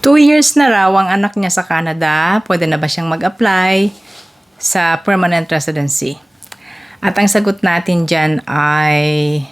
Two years na raw ang anak niya sa Canada. Pwede na ba siyang mag-apply sa permanent residency? At ang sagot natin dyan ay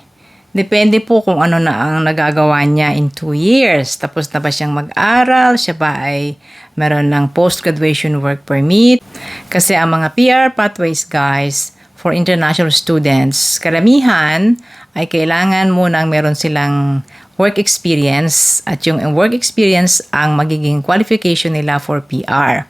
depende po kung ano na ang nagagawa niya in two years. Tapos na ba siyang mag-aral? Siya ba ay meron ng post-graduation work permit? Kasi ang mga PR pathways guys for international students, karamihan ay kailangan munang meron silang work experience at yung work experience ang magiging qualification nila for PR.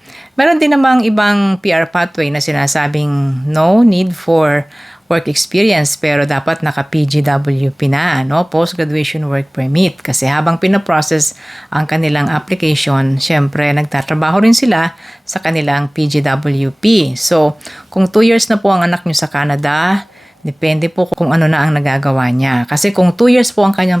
Meron din namang ibang PR pathway na sinasabing no need for work experience pero dapat naka PGWP na, no? Post-graduation work permit. Kasi habang pinaprocess ang kanilang application, syempre nagtatrabaho rin sila sa kanilang PGWP. So, kung 2 years na po ang anak nyo sa Canada, Depende po kung ano na ang nagagawa niya. Kasi kung 2 years po ang kanyang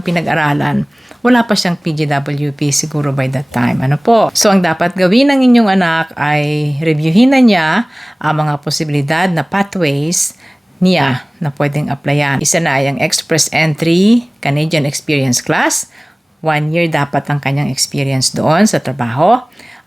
pinag-aralan, wala pa siyang PGWP siguro by that time. Ano po? So, ang dapat gawin ng inyong anak ay reviewin na niya ang mga posibilidad na pathways niya na pwedeng applyan. Isa na ay ang Express Entry Canadian Experience Class. One year dapat ang kanyang experience doon sa trabaho.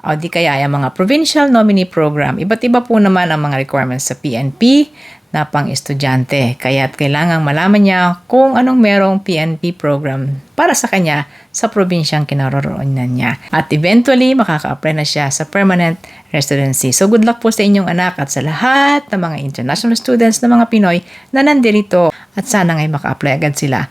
O di kaya yung mga Provincial Nominee Program. Iba't iba po naman ang mga requirements sa PNP na pang estudyante. Kaya't kailangang malaman niya kung anong merong PNP program para sa kanya sa probinsyang kinaroroonan niya. At eventually, makaka-apply na siya sa permanent residency. So good luck po sa inyong anak at sa lahat ng mga international students na mga Pinoy na nandirito at sana ngay maka-apply agad sila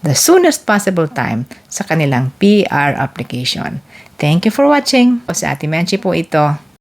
the soonest possible time sa kanilang PR application. Thank you for watching. O sa Ate Menchi po ito.